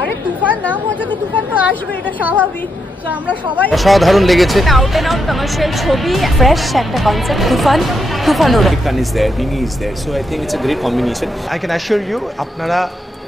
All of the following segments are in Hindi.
আরে তুফান নাম হচ্ছে তো তুফান তো আসবে এটা স্বাভাবিক তো আমরা সবাই অসাধারণ লেগেছে আউট এন্ড আউট কমার্শিয়াল ছবি ফ্রেশ একটা concept Toofan Toofan aura is there, Nini is there. So I think it's a great combination. I can assure you আপনারা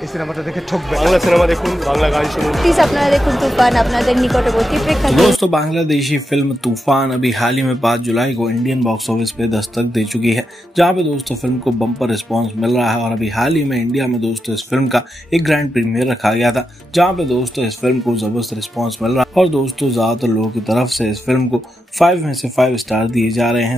এই সিনেমাটা দেখে ঠকবেন বাংলা সিনেমা দেখুন বাংলা গান শুনুন প্লিজ আপনারা দেখুন তুফান আপনাদের নিকটবর্তী প্রেক্ষাগৃহ दोस्तों बांग्लादेशी फिल्म तूफान अभी हाल ही में 5 जुलाई को इंडियन बॉक्स ऑफिस पे दस्तक दे चुकी है जहां पे दोस्तों फिल्म को बम्पर रिस्पांस मिल रहा है और अभी हाल ही में इंडिया में दोस्तों इस फिल्म का एक ग्रैंड प्रीमियर रखा गया था जहां पे दोस्तों इस फिल्म को जबरदस्त रिस्पांस मिल रहा है और दोस्तों ज्यादातर लोगों की तरफ से इस फिल्म को फाइव में से फाइव स्टार दिए जा रहे हैं।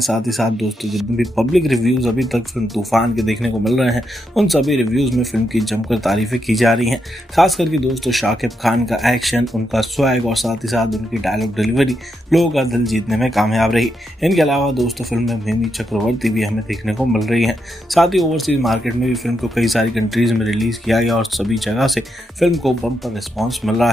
साथ ही साथ दोस्तों जितने भी पब्लिक रिव्यूज़ अभी तक फ़िल्म तूफ़ान के देखने को मिल रहे हैं, उन सभी रिव्यूज़ में फ़िल्म की जमकर तारीफें की जा रही हैं। खास करके दोस्तों, शाकिब खान का एक्शन उनका स्वैग और साथ ही साथ उनकी डायलॉग डिलीवरी लोगों का दिल जीतने में कामयाब रही। इनके अलावा दोस्तों, फ़िल्म में मिमी चक्रवर्ती भी हमें देखने को मिल रही है। साथ ही ओवरसीज मार्केट में भी फ़िल्म को कई सारी कंट्रीज़ में रिलीज़ किया गया और सभी जगह से फ़िल्म को बम्पर रिस्पॉन्स मिल रहा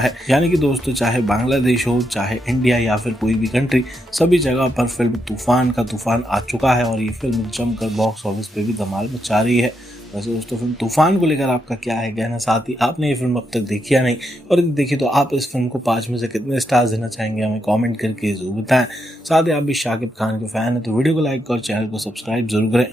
है। यानी कि दोस्तों, चाहे बांग्लादेश हो, चाहे इंडिया या फिर कोई भी कंट्री सभी जगह पर फ़िल्म तूफ़ान का तूफ़ान आ चुका है और ये फ़िल्म जमकर बॉक्स ऑफ़िस पे भी धमाल मचा रही है। वैसे दोस्तों, फ़िल्म तूफ़ान को लेकर आपका क्या है कहना? साथ ही आपने ये फ़िल्म अब तक देखी या नहीं? और यदि देखी तो आप इस फ़िल्म को पाँच में से कितने स्टार्स देना चाहेंगे, हमें कॉमेंट करके ज़रूर बताएँ। साथ ही आप भी शाकिब खान के फ़ैन हैं तो वीडियो को लाइक और चैनल को सब्सक्राइब ज़रूर करें।